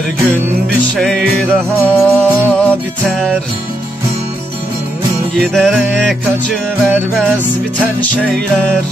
Her gün bir şey daha biter. Giderek acı vermez biten şeyler.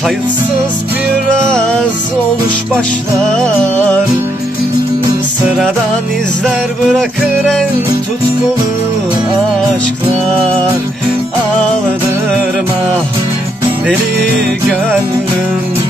Kayıtsız biraz oluş başlar. Sıradan izler bırakır en tutkulu aşklar. Aldırma deli gönlüm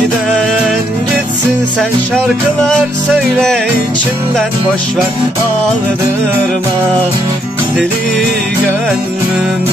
Giden gitsin sen şarkılar söyle içinden boş ver Aldırma deli gönlüm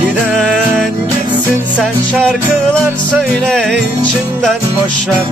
Giden gitsin sen şarkılar söyle içinden boş ver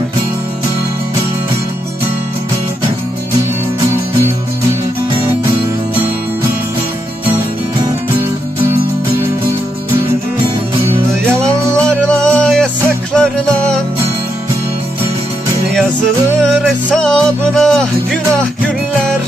Yazılır hesabına günah günler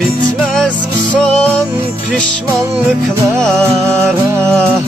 Bitmez bu son pişmanlıklar ah,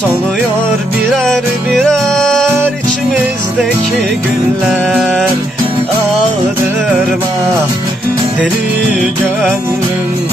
Soluyor birer birer içimizdeki güller. Aldırma deli gönlüm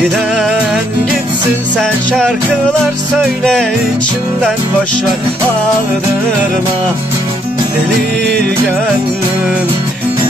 Giden gitsin sen şarkılar söyle içinden boş ver aldırma deli gönlüm.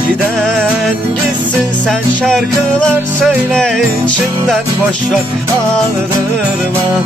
Giden gitsin sen şarkılar söyle içinden boş ver aldırma.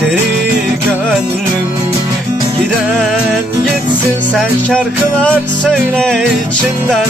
Deli gönlüm. Giden gitsin sen şarkılar söyle içinden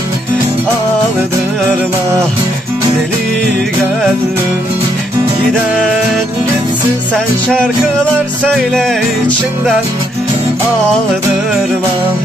aldırma. Deli gönlüm. Giden gitsin sen şarkılar söyle içinden aldırmam.